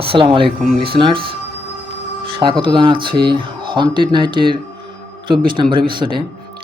আসসালামু আলাইকুম লিসনার্স স্বাগত জানাচ্ছি হন্টেড নাইটের চব্বিশ নম্বর এপিসোডে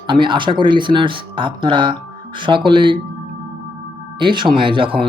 আমি আশা করি লিসনার্স আপনারা সকলেই এই সময়ে যখন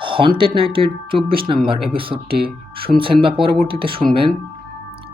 হন্টেড নাইটের চব্বিশ নম্বর এপিসোডটি শুনছেন বা পরবর্তীতে শুনবেন,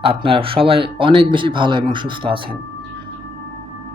আপনারা সবাই অনেক বেশি ভালো এবং সুস্থ আছেন।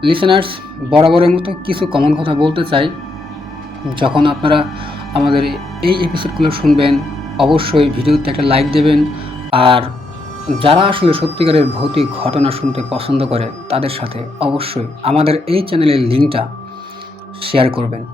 লিসনার্স বরাবরের মতো কিছু কমন কথা বলতে চাই। যখন আপনারা আমাদের এই এপিসোডগুলো শুনবেন অবশ্যই ভিডিওতে একটা লাইক দেবেন। আর যারা আসলে সত্যিকারের ভৌতিক ঘটনা শুনতে পছন্দ করে, তাদের সাথে অবশ্যই আমাদের এই চ্যানেলের লিঙ্কটা শেয়ার করবেন।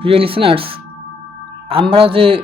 প্রিয় লিসনার্স আমরা যে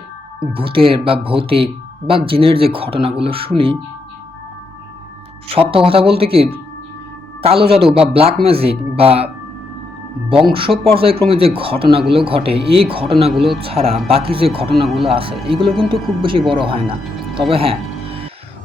ভূতের বা ভৌতিক বা জিনের যে ঘটনাগুলো শুনি, সত্য কথা বলতে কি, কালো জাদু বা ব্ল্যাক ম্যাজিক বা বংশ পর্যায়ক্রমে যে ঘটনাগুলো ঘটে, এই ঘটনাগুলো ছাড়া বাকি যে ঘটনাগুলো আছে, এগুলো কিন্তু খুব বেশি বড় হয় না। তবে হ্যাঁ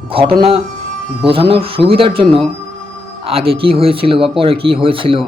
ঘটনা বোঝানোর সুবিধার জন্য আগে কি হয়েছিল বা পরে কি হয়েছিল,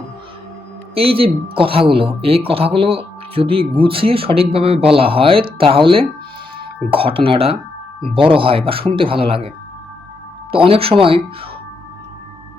এই যে কথাগুলো, এই কথাগুলো যদি গুছিয়ে সঠিকভাবে বলা হয়, তাহলে ঘটনাটা বড় হয় বা শুনতে ভালো লাগে। তো অনেক সময়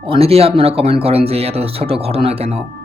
অনেকেই আপনারা কমেন্ট করেন যে, এত ছোট ঘটনা কেন?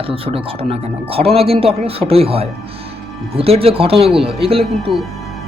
এত ছোট ঘটনা কেন? ঘটনা কিন্তু আসলে ছোটই হয়। ভূতের যে ঘটনাগুলো, এগুলো কিন্তু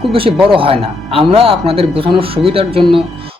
খুব বেশি বড় হয় না। আমরা আপনাদের বোঝানোর সুবিধার জন্য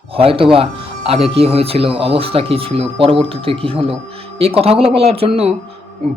হয়তোবা আগে কি হয়েছিল, অবস্থা কী ছিল, পরবর্তীতে কি হলো, এই কথাগুলো বলার জন্য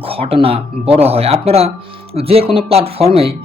ঘটনা বড় হয়। আপনারা যে কোনো প্ল্যাটফর্মেই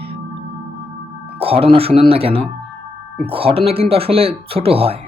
ঘটনা শোনেন না কেন, ঘটনা কিন্তু আসলে ছোট হয়।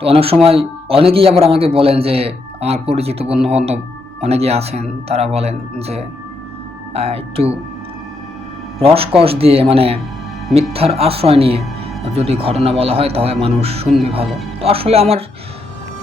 তো অনেক সময় অনেকেই আবার আমাকে বলেন যে, আমার পরিচিত বন্ধুবান্ধব অনেকেই আছেন, তারা বলেন যে একটু রসকস দিয়ে মানে মিথ্যার আশ্রয় নিয়ে যদি ঘটনা বলা হয়, তাহলে মানুষ শুনবে ভালো। তো আসলে আমার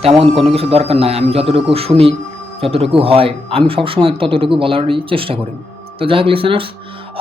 তেমন কোনো কিছু দরকার নাই। আমি যতটুকু শুনি, যতটুকু হয়, আমি সবসময় ততটুকু বলারই চেষ্টা করি। তো যাই হোক লিসেনার্স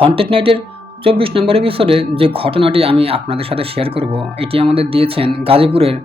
হন্টেড নাইটের চব্বিশ নম্বর এপিসোডে যে ঘটনাটি আমি আপনাদের সাথে শেয়ার করব, এটি আমাদের দিয়েছেন গাজীপুরের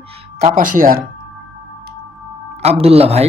কাপাসিয়ার আবদুল্লাহ ভাই।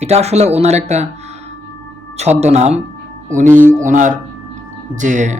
এটা আসলে ওনার একটা ছদ্মনাম। উনি ওনার যে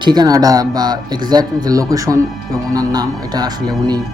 ঠিকানাটা বা এক্স্যাক্ট যে লোকেশন এবং ওনার নাম, এটা আসলে উনি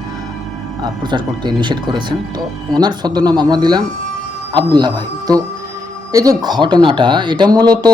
প্রচার করতে নিষেধ করেছেন। তো ওনার ছদ্মনাম আমরা দিলাম আবদুল্লাহ ভাই। তো এই যে ঘটনাটা, এটা মূলত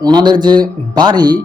ওনাদের যে বাড়ি,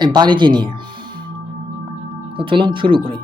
এই বাড়িকে নিয়ে। তো চলুন শুরু করি।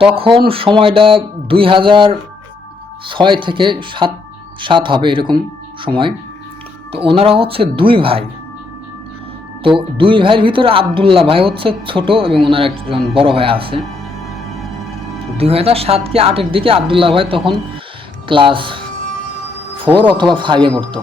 তখন সময়টা দুই হাজার ছয় থেকে সাত সাত হবে এরকম সময়। তো ওনারা হচ্ছে দুই ভাই। তো দুই ভাইয়ের ভিতরে আবদুল্লাহ ভাই হচ্ছে ছোট এবং ওনার একজন বড় ভাই আছে। দুই হাজার সাত কি আটের দিকে, আবদুল্লাহ ভাই তখন ক্লাস ফোর অথবা ফাইভে পড়তো।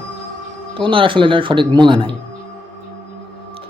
তো ওনার আসলে এটা সঠিক মনে নাই।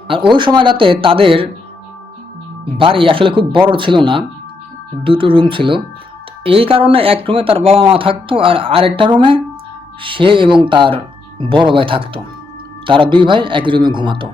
আর ওই সময়টাতে তাদের বাড়ি আসলে খুব বড় ছিল না, দুটো রুম ছিল। এই কারণে এক রুমে তার বাবা মা থাকতো আর আরেকটা রুমে সে এবং তার বড় ভাই থাকতো। তারা দুই ভাই একই রুমে ঘুমাতো।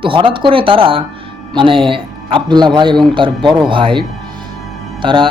তো হঠাৎ করে তারা মানে আবদুল্লাহ ভাই এবং তার বড় ভাই, তারা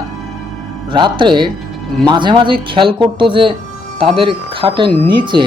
রাত্রে মাঝে মাঝে খেয়াল করতো যে তাদের খাটের নিচে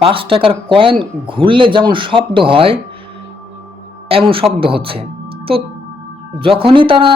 পাঁচ টাকার কয়েন ঘুরলে যেমন শব্দ হয়, এমন শব্দ হচ্ছে। তো যখনই তারা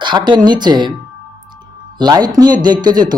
খাটের নিচে লাইট নিয়ে দেখতে যেত,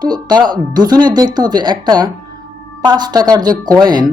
তো তারা দুজনে দেখতো যে একটা পাঁচ টাকার যে কয়েন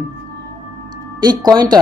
এই কয়েনটা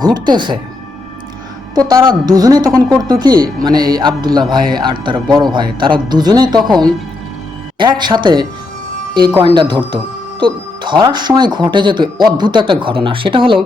ঘুরতেছে। তো তারা দুজনেই তখন করতো কি মানে এই আবদুল্লাহ ভাই আর তার বড় ভাই, তারা দুজনেই তখন একসাথে এই কয়েনটা ধরতো। তো ধরার সময় ঘটে যেত অদ্ভুত একটা ঘটনা, সেটা হলো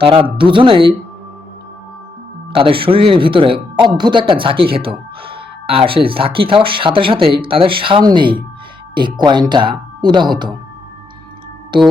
তারা দুজনেই তাদের শরীরের ভিতরে অদ্ভুত একটা ঝাঁকি খেত। আর সেই ঝাঁকি খাওয়ার সাথে সাথেই তাদের সামনেই এই কয়েনটা উদা হতো। তো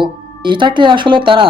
এটাকে আসলে তারা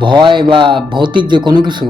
ভয় বা ভৌতিক যে কোনো কিছু,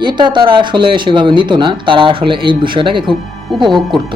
এটা তারা আসলে সেভাবে নিত না। তারা আসলে এই বিষয়টাকে খুব উপভোগ করত।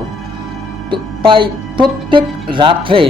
তো প্রায় প্রত্যেক রাত্রে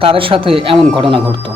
তাদের সাথে এমন ঘটনা ঘটতো।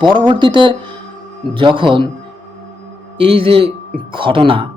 পরবর্তীতে যখন এই যে ঘটনা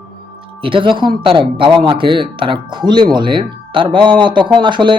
এটা যখন তার বাবা মাকে তারা খুলে বলে, তার বাবা মা তখন আসলে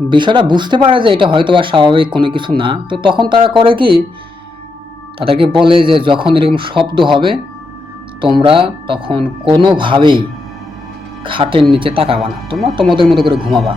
বিষয়টা বুঝতে পারে যে এটা হয়তো বা স্বাভাবিক, কোনো কিছু না। তো তখন তারা করে কি, তাদেরকে বলে যে যখন এরকম শব্দ হবে, তোমরা তখন কোনোভাবেই খাটের নিচে তাকাবা না। তোমরা তোমাদের মতো করে ঘুমাবা।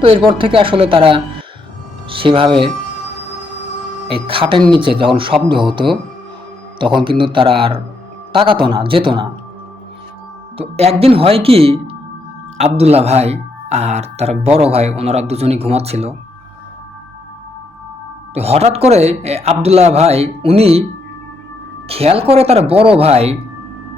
তো এরপর থেকে আসলে তারা সেভাবে এই খাটের নিচে যখন শব্দ হতো, তখন কিন্তু তারা আর তাকাতো না, যেত না। তো একদিন হয় কি, আবদুল্লাহ ভাই আর তার বড় ভাই, ওনারা দুজনেই ঘুমাচ্ছিল। তো হঠাৎ করে আবদুল্লাহ ভাই, উনি খেয়াল করে তার বড় ভাই,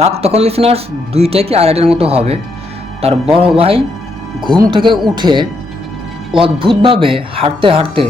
রাত তখন লিসনার্স দুইটা কি আড়াইটার মতো হবে, তার বড় ভাই ঘুম থেকে উঠে অদ্ভুতভাবে হাঁটতে হাঁটতে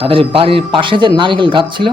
তাদের বাড়ির পাশে যে নারিকেল গাছ ছিল,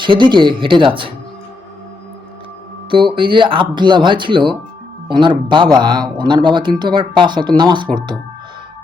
সেদিকে হেঁটে যাচ্ছে। তো এই যে আবদুল্লাহ ভাই ছিল, ওনার বাবা ওনার বাবা কিন্তু আবার পাঁচ অত নামাজ পড়তো।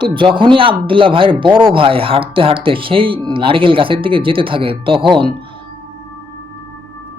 তো যখনই আবদুল্লাহ ভাইয়ের বড় ভাই হাঁটতে হাঁটতে সেই নারিকেল গাছের দিকে যেতে থাকে, তখন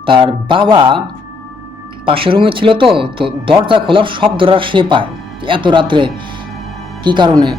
তার বাবা পাশের রুমে ছিল তো তো দরজা খোলার শব্দটা সে পায় এত রাত্রে কি কারণে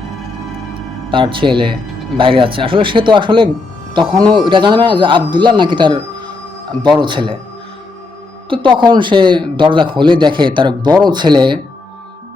তার ছেলে বাইরে আছে আসলে সে তো আসলে তখনও এটা জানে না যে আবদুল্লাহ নাকি তার বড় ছেলে। তো তখন সে দরজা খুলে দেখে তার বড় ছেলে,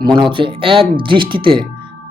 মনে হচ্ছে এক দৃষ্টিতে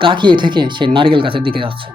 তাকিয়ে থেকে সে নারকেল গাছের দিকে যাচ্ছে।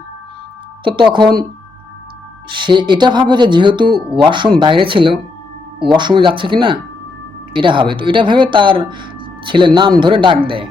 তো তখন সে এটা ভাবে যে যেহেতু ওয়াশরুম বাইরে ছিল, ওয়াশরুমে যাচ্ছে কি না, এটা ভাবে। তো এটা ভেবে তার ছেলের নাম ধরে ডাক দেয়।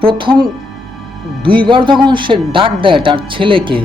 প্রথম দুইবার যখন সে ডাক দেয় তার ছেলেকে,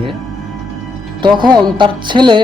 তখন তার ছেলে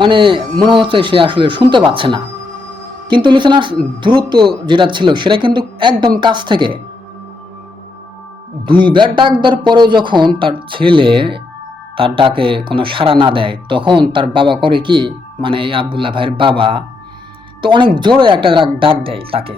মানে মনে হচ্ছে সে আসলে শুনতে পাচ্ছে না। কিন্তু লিসেনার দূরত্ব যেটা ছিল, সেটা কিন্তু একদম কাছ থেকে। দুই দুইবার ডাক দেওয়ার পরেও যখন তার ছেলে তার ডাকে কোনো সাড়া না দেয়, তখন তার বাবা করে কি মানে এই আবদুল্লাহ ভাইয়ের বাবা, তো অনেক জোরে একটা ডাক ডাক দেয় তাকে।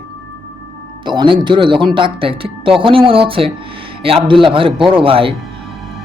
তো অনেক জোরে যখন ডাক দেয়, ঠিক তখনই মনে হচ্ছে এই আবদুল্লাহ ভাইয়ের বড় ভাই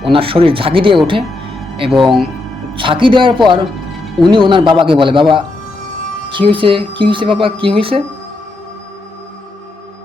ওনার শরীর ঝাঁকি দিয়ে ওঠে এবং ঝাঁকি দেওয়ার পর উনি ওনার বাবাকে বলে, বাবা কী হয়েছে কী হয়েছে বাবা, কী হয়েছে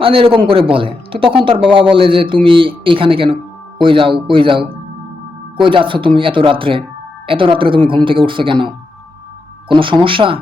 মানে এরকম করে বলে। তো তখন তার বাবা বলে যে, তুমি এইখানে কেন? কই যাও কই যাও? কই যাচ্ছ তুমি এত রাত্রে? এত রাত্রে তুমি ঘুম থেকে উঠছো কেন? কোনো সমস্যা?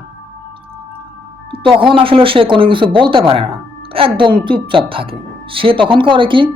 তখন আসলে সে কোনো কিছু বলতে পারে না। একদম চুপচাপ থাকে। সে তখন করে কি?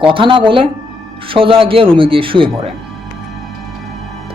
কথা না বলে সোজা গিয়ে রুমে গিয়ে শুয়ে পড়ে।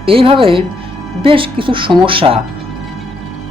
এইভাবে বেশ কিছু সমস্যা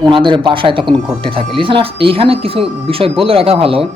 ওনাদের বাসায় তখন ঘটতে থাকে। লিসেনার্স এইখানে কিছু বিষয় বলে রাখা ভালো।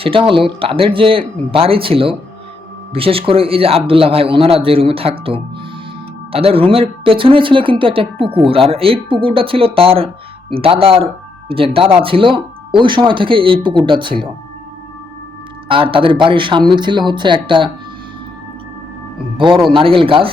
সেটা হলো, তাদের যে বাড়ি ছিল, বিশেষ করে এই যে আবদুল্লাহ ভাই, ওনারা যে রুমে থাকতো, তাদের রুমের পেছনে ছিল কিন্তু একটা পুকুর। আর এই পুকুরটা ছিল তার দাদার যে দাদা ছিল, ওই সময় থেকে এই পুকুরটা ছিল। আর তাদের বাড়ির সামনে ছিল হচ্ছে একটা বড় নারিকেল গাছ,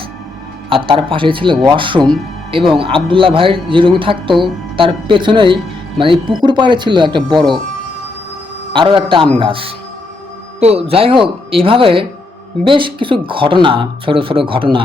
আর তার পাশে ছিল ওয়াশরুম এবং আবদুল্লাহ ভাইয়ের যে রুমে থাকতো, তার পেছনেই মানে পুকুর পাড়ে ছিল একটা বড় আরও একটা আম গাছ। তো যাই হোক, এইভাবে বেশ কিছু ঘটনা, ছোট ছোট ঘটনা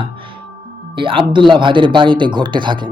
এই আবদুল্লাহ ভাইদের বাড়িতে ঘটতে থাকে।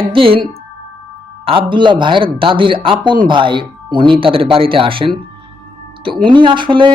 একদিন আবদুল্লাহ ভাইয়ের দাদির আপন ভাই, উনি তাদের বাড়িতে আসেন। তো উনি আসলে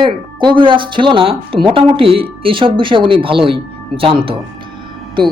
কবিরাজ ছিল না, তো মোটামুটি এইসব বিষয়ে উনি ভালোই জানতো। তো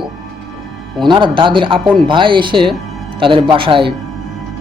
ওনার দাদির আপন ভাই এসে তাদের বাসায়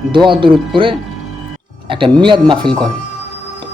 দোয়া দরুদ করে একটা মিয়াদ মাহফিল করে।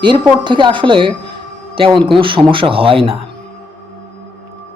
এরপর থেকে আসলে তেমন কোনো সমস্যা হয় না।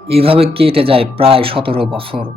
এইভাবে কেটে যায় প্রায় সতেরো বছর।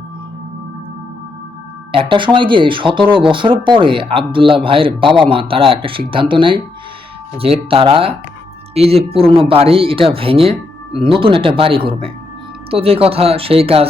একটা সময় গিয়ে সতেরো বছর পরে আবদুল্লাহ ভাইয়ের বাবা মা, তারা একটা সিদ্ধান্ত নেয় যে তারা এই যে পুরনো বাড়ি, এটা ভেঙে নতুন একটা বাড়ি করবে। তো যে কথা, সেই কাজ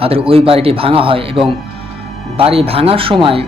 তাদের ওই বাড়িটি ভাঙা হয় এবং বাড়ি ভাঙার সময়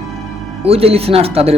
ওই যে লিসেনার্স তাদের,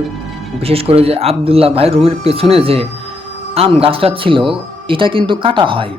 বিশেষ করে যে আবদুল্লাহ ভাই রুমের পেছনে যে আম গাছটা ছিল, এটা কিন্তু কাটা হয়।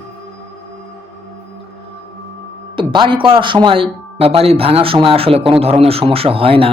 তো বাড়ি করার সময় বা বাড়ি ভাঙার সময় আসলে কোনো ধরনের সমস্যা হয় না।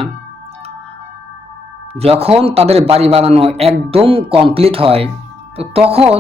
যখন তাদের বাড়ি বানানো একদম কমপ্লিট হয়, তো তখন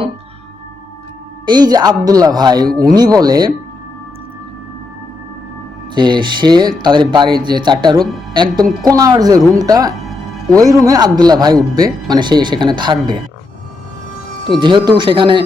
এই যে আবদুল্লাহ ভাই, উনি বলে যে সে তাদের বাড়ির যে চারটা রুম একদম কোনার যে রুমটা ওই রুমে আবদুল্লাহ ভাই উঠবে মানে সে সেখানে থাকবে। তো যেহেতু সেখানে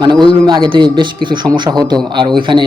মানে ওই রুমে আগে থেকে বেশ কিছু সমস্যা হতো, আর ওইখানে,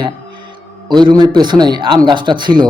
ওই রুমের পেছনে আম গাছটা ছিল,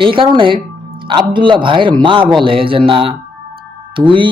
এই কারণে আবদুল্লাহ ভাইয়ের মা বলে যে, না, তুই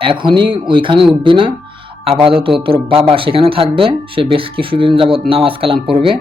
এখনই ওইখানে উঠবি না, আপাতত তোর বাবা সেখানে থাকবে, সে বেশ কিছুদিন যাবৎ নামাজ কালাম পড়বে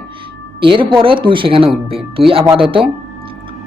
এরপরে তুই সেখানে উঠবি। তুই আপাতত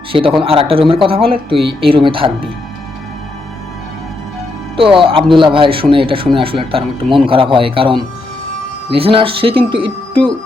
সে তখন আর একটা রুমের কথা বলে, তুই এই রুমে থাকবি। তো আবদুল্লাহ ভাই শুনে, এটা শুনে আসলে তার একটু মন খারাপ হয়, কারণ লিসেনার সে কিন্তু একটু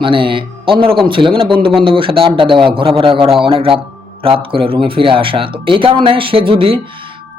মানে অন্যরকম ছিল। মানে বন্ধু বান্ধবের সাথে আড্ডা দেওয়া, ঘোরাফেরা করা, অনেক রাত রাত করে রুমে ফিরে আসা। তো এই কারণে সে যদি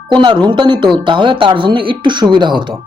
কোন রুমটা নিত, তাহলে তার জন্য একটু সুবিধা হতো।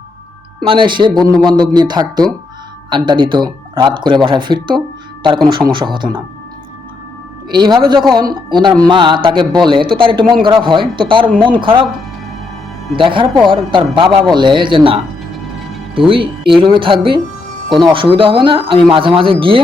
মানে সে বন্ধু বান্ধব নিয়ে থাকতো, আড্ডা দিত। রাত করে বাসায় ফিরতো, তার কোনো সমস্যা হতো না। এইভাবে যখন ওনার মা তাকে বলে, তো তার একটু মন খারাপ হয়? তো তার মন খারাপ দেখার পর তার বাবা বলে যে, না, তুই এই রুমে থাকবি, কোনো অসুবিধা হবে না, আমি মাঝে মাঝে গিয়ে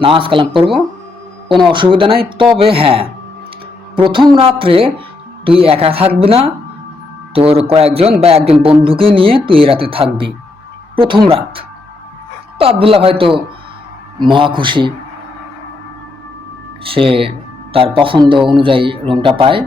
নামাজ কালাম পড়ব, কোনো অসুবিধা নাই, তবে হ্যাঁ প্রথম রাত্রে তুই একা থাকবি না, তোর কয়েকজন বা একজন বন্ধুকে নিয়ে তুই রাতে থাকবি। প্রথম রাত। আবদুল্লাহ ভাই তো মহা খুশি। সে তার পছন্দ অনুযায়ী রুমটা পায়।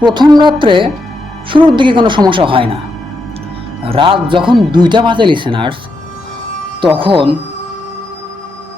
প্রথম রাত্রে শুরুর দিকে কোনো সমস্যা হয় না। রাত যখন দুইটা বাজে লিসেনার্স তখন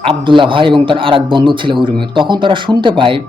আবদুল্লাহ ভাই এবং তার আর এক বন্ধু ছিল ওই রুমে তখন তারা শুনতে পায়,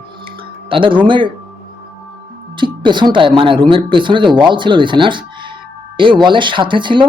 তাদের রুমের ঠিক পেছনটায় মানে রুমের পেছনে যে ওয়াল ছিল লিসেনার্স এই ওয়ালের সাথে ছিল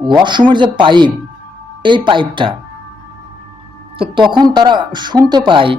ওয়াশরুমের যে পাইপ, এই পাইপটা, তো তখন তারা শুনতে পায়,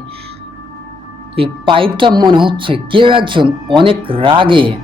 এই পাইপটা মনে হচ্ছে কেউ একজন অনেক রাগে,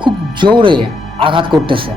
খুব জোরে আঘাত করতেছে।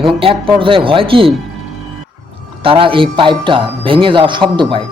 এবং এক পর্যায়ে হয় কি, তারা এই পাইপটা ভেঙে যাওয়ার শব্দ পায়।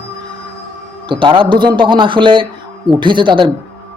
তো তারা দুজন তখন আসলে উঠেছে তাদের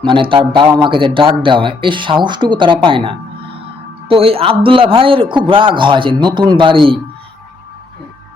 মানে তার বাবা মাকে যে ডাক দেওয়া হয়, এই সাহসটুকু তারা পায় না। তো এই আবদুল্লাহ ভাইয়ের খুব রাগ হয় যে নতুন বাড়ি,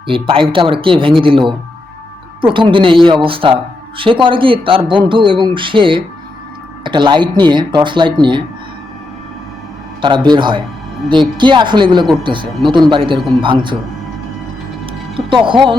এই পাইপটা আবার কে ভেঙে দিল? প্রথম দিনে এই অবস্থা। সে করে কি তার বন্ধু এবং সে একটা লাইট নিয়ে টর্চ লাইট নিয়ে তারা বের হয়। যে কে আসলে এগুলো করতেছে? নতুন বাড়িতে এরকম ভাঙচুর। তো তখন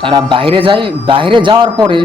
তারা বাইরে যায়। বাইরে যাওয়ার পরে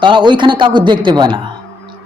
তারা ওইখানে কাউকে দেখতে পায় না।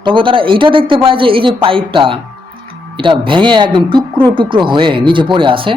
তবে তারা এইটা দেখতে পায় যে এই যে পাইপটা এটা ভেঙে একদম টুকরো টুকরো হয়ে নিচে পড়ে আছে,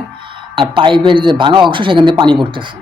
আর পাইপের যে ভাঙা অংশ সেখান থেকে পানি পড়তেছে।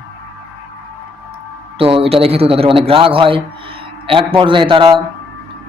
তো এটা দেখে তো তাদের অনেক রাগ হয়। এক পর্যায়ে তারা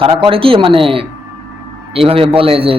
তারা করে কি মানে এইভাবে বলে যে,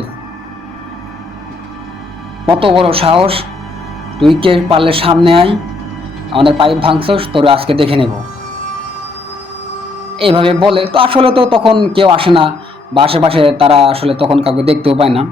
কত বড় সাহস, তুই কে পারলে সামনে আয়, আমাদের পাইপ ভাঙছস, তোর আজকে দেখে নেব। এইভাবে বলে। তো আসলে তো তখন কেউ আসে না, বা আশেপাশে তারা আসলে তখন কাউকে দেখতেও পায় না।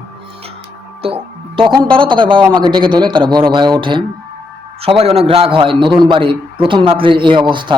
তো তখন তারা তাদের বাবা মাকে ডেকে তোলে তারা বড় ভাই ওঠে। সবারই অনেক রাগ হয়, নতুন বাড়ি, প্রথম রাত্রে এই অবস্থা।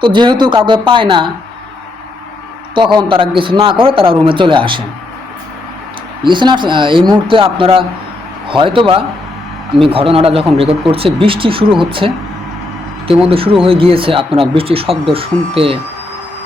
তো যেহেতু কাউকে পায় না, তখন তারা কিছু না করে তারা রুমে চলে আসে। লিসেনার্স এই মুহূর্তে আপনারা হয়তোবা, আমি ঘটনাটা যখন রেকর্ড করছি, বৃষ্টি শুরু হচ্ছে। ইতিমধ্যে শুরু হয়ে গিয়েছে, আপনারা বৃষ্টির শব্দ শুনতে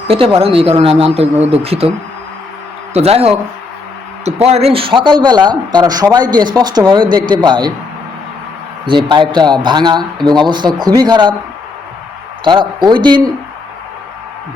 পেতে পারেন, এই কারণে আমি আন্তরিকভাবে দুঃখিত। তো যাই হোক তো পরের দিন সকালবেলা তারা সবাইকে স্পষ্টভাবে দেখতে পায় যে পাইপটা ভাঙা এবং অবস্থা খুবই খারাপ। তারা ওই দিন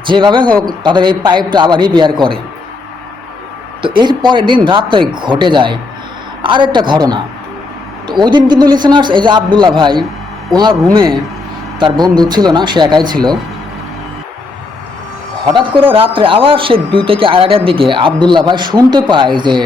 যেভাবে হোক তাদের এই পাইপটা আবার রিপেয়ার করে। তো এর পরের দিন রাতে ঘটে যায় আর একটা ঘটনা। তো ওই দিন কিন্তু লিসেনার্স এই যে আবদুল্লাহ ভাই, ওনার রুমে তার বন্ধু ছিল না, সে একাই ছিল। হঠাৎ করে রাত্রে আবার সে দুই থেকে আড়াইটার দিকে আবদুল্লাহ ভাই শুনতে পায় যে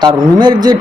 তার রুমের যে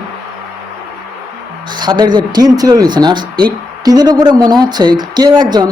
ছাদের যে টিন ছিল লিসেনার্স এই টিনের উপরে মনে হচ্ছে কেউ একজন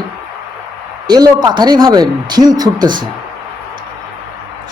এলো পাথারিভাবে ঢিল ছুটতেছে।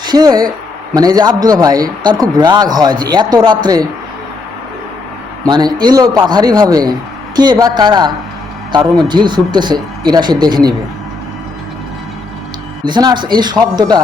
সে মানে এই যে আবদুল্লা ভাই, তার খুব রাগ হয় যে এত রাত্রে মানে এলো পাথারিভাবে কে বা কারা তার রুমে ঢিল ছুটতেছে, এটা সে দেখে নেবে। লিসেনার্স এই শব্দটা,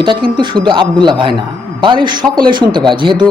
এটা কিন্তু শুধু আবদুল্লাহ ভাই না, বাড়ির সকলে শুনতে পায়। যেহেতু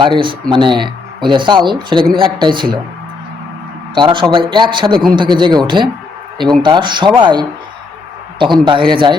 বাড়ির মানে ওই যে চাল, সেটা কিন্তু একটাই ছিল। তারা সবাই একসাথে ঘুম থেকে জেগে ওঠে এবং তারা সবাই তখন বাইরে যায়।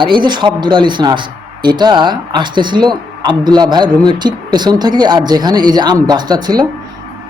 আর এই যে শব্দটা লিসেনার্স এটা আসতেছিল আবদুল্লাহ ভাইয়ের রুমের ঠিক পেছন থেকে আর যেখানে এই যে আম গাছটা ছিল,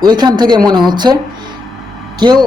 ওইখান থেকে মনে হচ্ছে কেউ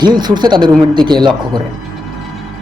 ঢিল ছুটছে তাদের রুমের দিকে লক্ষ্য করে।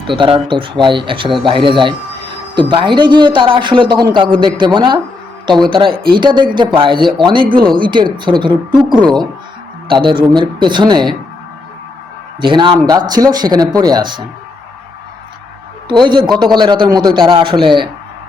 তো তারা তো সবাই একসাথে বাইরে যায়। তো বাইরে গিয়ে তারা আসলে তখন কাউকে দেখতে পায় না। তবে তারা এইটা দেখতে পায় যে অনেকগুলো ইটের ছোট ছোট টুকরো তাদের রুমের পেছনে, যেখানে আম গাছ ছিল, সেখানে পড়ে আছে। তো ওই যে গতকালের রাতের মতোই তারা আসলে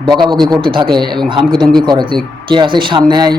বকাবকি করতে থাকে এবং হামকি ধমকি করে যে কে আছে সামনে আয়,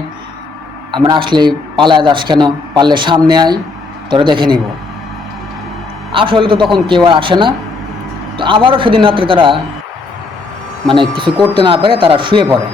আমরা আসলে পালায় যাস কেন? পারলে সামনে আয়, তোরা দেখে নিব। আসলে তো তখন কেউ আর আসে না। তো আবারও সেদিন রাত্রে তারা মানে কিছু করতে না পারে তারা শুয়ে পড়ে।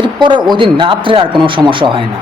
এরপরে ওই দিন রাত্রে আর কোনো সমস্যা হয় না।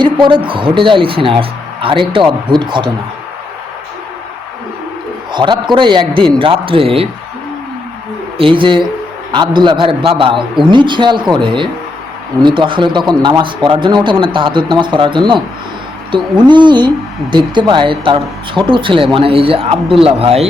এরপরে ঘটে যায় লিখেনার আরেকটা অদ্ভুত ঘটনা। হঠাৎ করে একদিন রাত্রে এই যে আবদুল্লাহ ভাইয়ের বাবা, উনি খেয়াল করে, উনি তো আসলে তখন নামাজ পড়ার জন্য ওঠে মানে তাহাজুদ নামাজ পড়ার জন্য তো উনি দেখতে পায় তার ছোট ছেলে মানে এই যে আবদুল্লাহ ভাই,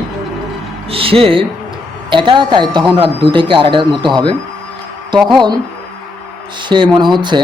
সে একা একাই তখন রাত দুইটা কি আড়াইটার মতো হবে। তখন সে মনে হচ্ছে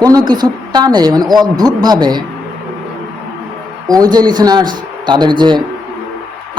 কোনো কিছু টানে মানে অদ্ভুতভাবে ওই যে লিসেনার্স তাদের যে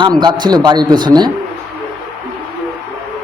আম গাছ ছিল বাড়ির পেছনে,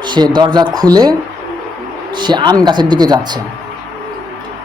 সে দরজা খুলে সে আম গাছের দিকে যাচ্ছে।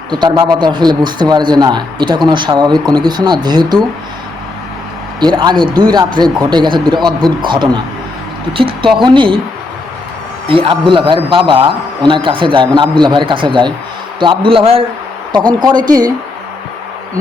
তো তার বাবা তো আসলে বুঝতে পারে যে না, এটা কোনো স্বাভাবিক কোনো কিছু না। যেহেতু এর আগে দুই রাত্রে ঘটে গেছে দুটো অদ্ভুত ঘটনা। তো ঠিক তখনই এই আবদুল্লাহ ভাইয়ের বাবা ওনার কাছে যায় মানে আবদুল্লাহ ভাইয়ের কাছে যায়। তো আবদুল্লাহ ভাইয়ের তখন করে কি,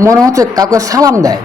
মনে হচ্ছে কাউকে সালাম দেয়।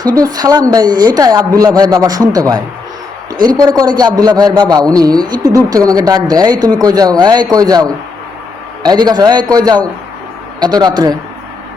শুধু সালাম দেয়, এটাই আবদুল্লাহ ভাইয়ের বাবা শুনতে পায়। এরপরে করে কি আবদুল্লাহ ভাইয়ের বাবা, উনি একটু দূর থেকে ওনাকে ডাক দেয়, এই তুমি কই যাও? এই কই যাও? এইদিকে আসো, এই কই যাও এত রাত্রে?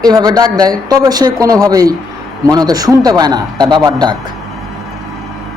এভাবে ডাক দেয়, তবে সে কোনোভাবেই মনে হতে শুনতে পায় না তার বাবার ডাক।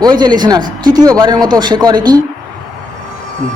ওই যে লিসেনার তৃতীয়বারের মতো সে করে কি?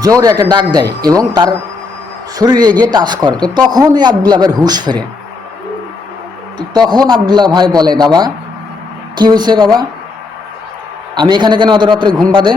জোরে একটা ডাক দেয় এবং তার শরীরে গিয়ে টাচ করে। তো তখনই আবদুল্লাহ ভাইয়ের হুশ ফেরে। তখন আবদুল্লাহ ভাই বলে, বাবা, কি হয়েছে বাবা? আমি এখানে কেন অত রাত্রে ঘুম বাদে?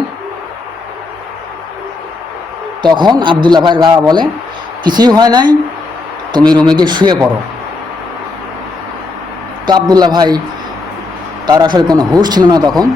তখন আবদুল্লাহ ভাইয়ের বাবা বলে কিছুই হয় নাই, তুমি রুমে গিয়ে শুয়ে পড়ো। তো আবদুল্লাহ ভাই, তার আসলে কোনো হুশ ছিল না তখন।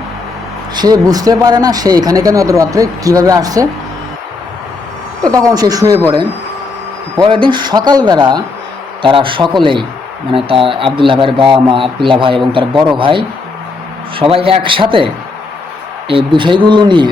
সে বুঝতে পারে না সে এখানে কেন এত রাত্রে কীভাবে আসছে। তো তখন সে শুয়ে পড়ে। পরের দিন সকালবেলা তারা সকলেই মানে তার আবদুল্লাহ ভাইয়ের বাবা মা, আবদুল্লাহ ভাই এবং তার বড় ভাই, সবাই একসাথে এই বিষয়গুলো নিয়ে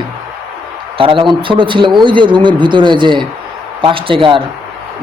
তারা যখন ছোট ছিল, ওই যে রুমের ভিতরে যে পাঁচ টাকার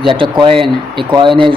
যে একটা কয়েন এই কয়েনের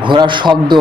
ঘোরার শব্দ,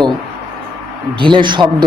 ঢিলের শব্দ,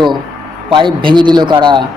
পাইপ ভেঙে দিল কারা,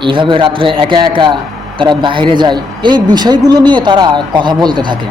এইভাবে রাত্রে একা একা তারা বাইরে যায়। এই বিষয়গুলো নিয়ে তারা কথা বলতে থাকে।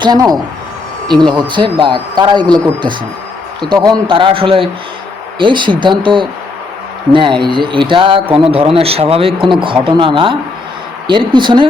কেন এগুলো হচ্ছে বা কারা এগুলো করতেছে? তো তখন তারা আসলে এই সিদ্ধান্ত নেয় যে এটা কোনো ধরনের স্বাভাবিক কোনো ঘটনা না। এর পিছনে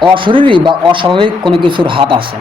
অশরীরী বা অস্বাভাবিক কোনো কিছুর হাত আছে।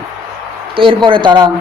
তো এরপরে তারা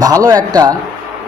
ভালো একটা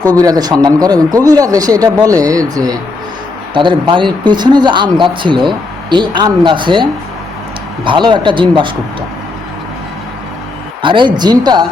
কবিরাজের সন্ধান করে এবং কবিরাজ এসে এটা বলে যে তাদের বাড়ির পেছনে যে আম গাছ ছিল, এই আম গাছে ভালো একটা জিন বাস করত। আর এই জিনটা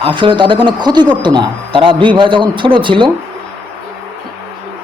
আসলে তাদের কোনো ক্ষতি করতো না। তারা দুই ভাই যখন ছোট ছিল,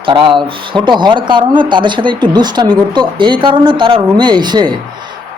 তারা ছোট হওয়ার কারণে তাদের সাথে একটু দুষ্টামি করতো। এই কারণে তারা রুমে এসে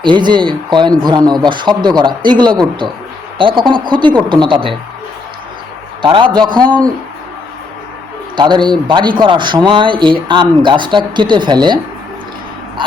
এই যে কয়েন ঘোরানো বা শব্দ করা, এগুলো করতো। তারা কখনো ক্ষতি করতো না তাদের। তারা যখন তাদের এই বাড়ি করার সময় এই আম গাছটা কেটে ফেলে,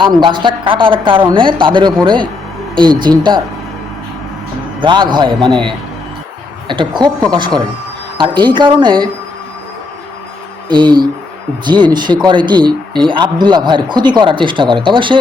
আম গাছটা কাটার কারণে তাদের উপরে এই জিনটা রাগ হয় মানে একটা ক্ষোভ প্রকাশ করে। আর এই কারণে এই জিন সে করে কি, এই আবদুল্লাহ ভাইয়ের ক্ষতি করার চেষ্টা করে। তবে সে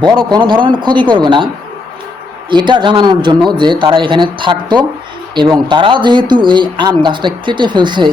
বড় কোনো ধরনের ক্ষতি করবে না। এটা জানানোর জন্য যে তারা এখানে থাকতো। এবং তারা যেহেতু এই আম গাছটা কেটে ফেলছে,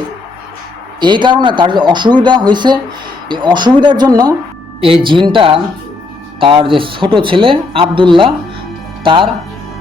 এই কারণে তার যে অসুবিধা হয়েছে, এই অসুবিধার জন্য এই জিনটা, তার যে ছোট ছেলে আবদুল্লাহ, তার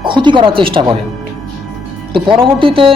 ক্ষতি করার চেষ্টা করে। তো পরবর্তীতে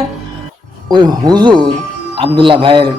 ওই হুজুর আবদুল্লাহ ভাইয়ের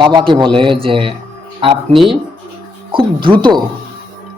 বাবাকে বলে যে, আপনি খুব দ্রুত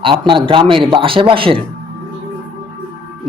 আপনার গ্রামের বা আশেপাশের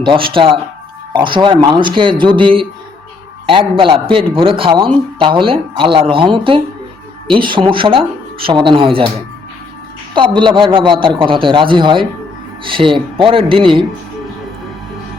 দশটা অসহায় মানুষকে যদি একবেলা পেট ভরে খাওয়ান, তাহলে আল্লাহর রহমতে এই সমস্যাটা সমাধান হয়ে যাবে। তো আবদুল্লাহ ভাইয়ের বাবা তার কথাতে রাজি হয়। সে পরের দিনই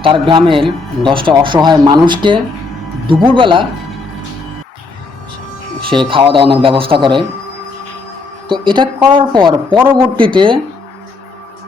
তার গ্রামের দশটা অসহায় মানুষকে দুপুরবেলা সে খাওয়া দাওয়ানোর ব্যবস্থা করে। তো এটা করার পর পরবর্তীতে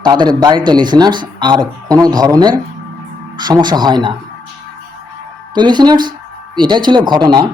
তাদের বাড়িতে লিসেনার্স আর কোনো ধরনের সমস্যা হয় না। তো লিসেনার্স এটাই ছিল ঘটনা।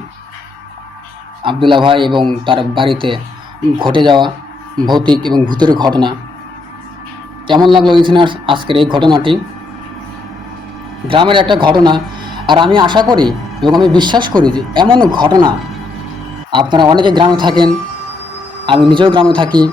আবদুল্লাহ ভাই এবং তার বাড়িতে ঘটে যাওয়া ভৌতিক এবং ভূতের ঘটনা। কেমন লাগল লিসেনার্স আজকের এই ঘটনাটি? গ্রামের একটা ঘটনা। আর আমি আশা করি এবং আমি বিশ্বাস করি যে এমন ঘটনা আপনারা অনেকে গ্রামে থাকেন, আমি নিজেও গ্রামে থাকি,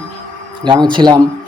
গ্রামে ছিলাম।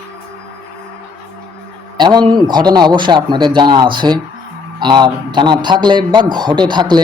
এমন ঘটনা অবশ্যই আপনাদের জানা আছে। আর জানা থাকলে বা ঘটে থাকলে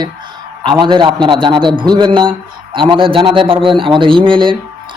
আমাদের আপনারা জানাতে ভুলবেন না। আমাদের জানাতে পারবেন আমাদের ইমেলে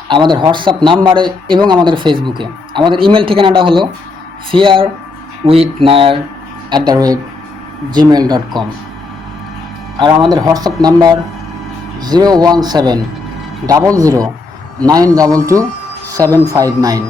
আমাদের হোয়াটসঅ্যাপ নাম্বারে এবং আমাদের ফেসবুকে আমাদের ইমেল ঠিকানাটা হলো fear with Nayar at the rate Gmail dot com আর আমাদের WhatsApp number zero one seven double zero nine double two seven five nine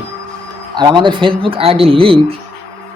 আর আমাদের ফেসবুক আইডির লিঙ্ক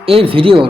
এই ভিডিওর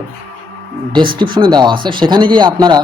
ডেসক্রিপশনে দেওয়া আছে। সেখানে গিয়ে আপনারা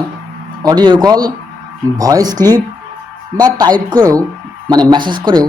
অডিও কল ভয়েস ক্লিপ বা টাইপ করেও মানে মেসেজ করেও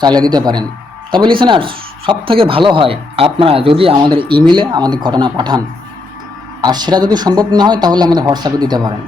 চালিয়ে দিতে পারেন। তবে লিসেনার সব থেকে ভালো হয় আপনারা যদি আমাদের ইমেলে আমাদের ঘটনা পাঠান। আর সেটা যদি সম্ভব না হয়, তাহলে আমাদের হোয়াটসঅ্যাপে দিতে পারেন।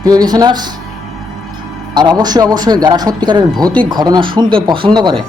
প্রিয় লিসেনার্স আর অবশ্যই অবশ্যই যারা সত্যিকারের ভৌতিক ঘটনা শুনতে পছন্দ করে,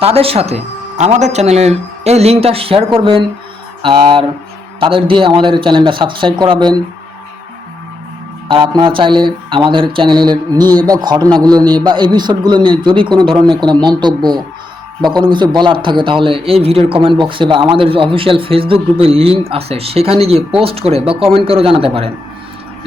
তাদের সাথে আমাদের চ্যানেলের এই লিঙ্কটা শেয়ার করবেন। আর তাদের দিয়ে আমাদের চ্যানেলটা সাবস্ক্রাইব করাবেন। আর আপনারা চাইলে আমাদের চ্যানেলের নিয়ে বা ঘটনাগুলো নিয়ে বা এপিসোডগুলো নিয়ে যদি কোনো ধরনের কোনো মন্তব্য বা কোনো কিছু বলার থাকে, তাহলে এই ভিডিওর কমেন্ট বক্সে বা আমাদের যে অফিসিয়াল ফেসবুক গ্রুপের লিঙ্ক আছে, সেখানে গিয়ে পোস্ট করে বা কমেন্ট করেও জানাতে পারেন।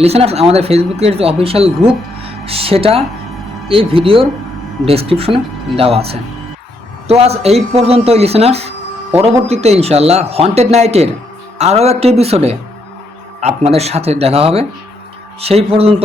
লিসেনার্স আমাদের ফেসবুকের যে অফিসিয়াল গ্রুপ সেটা এই ভিডিওর ডেসক্রিপশনে দেওয়া আছে। তো আজ এই পর্যন্ত লিসেনার্স পরবর্তীতে ইনশাল্লাহ হন্টেড নাইটের আরও একটি এপিসোডে আপনাদের সাথে দেখা হবে। সেই পর্যন্ত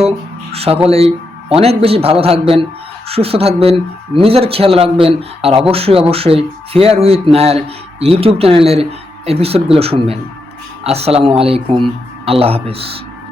সকলেই অনেক বেশি ভালো থাকবেন, সুস্থ থাকবেন, নিজের খেয়াল রাখবেন, আর অবশ্যই অবশ্যই ফেয়ার উইথ নায়ার ইউটিউব চ্যানেলের এপিসোডগুলো শুনবেন। আসসালামু আলাইকুম, আল্লাহ হাফিজ।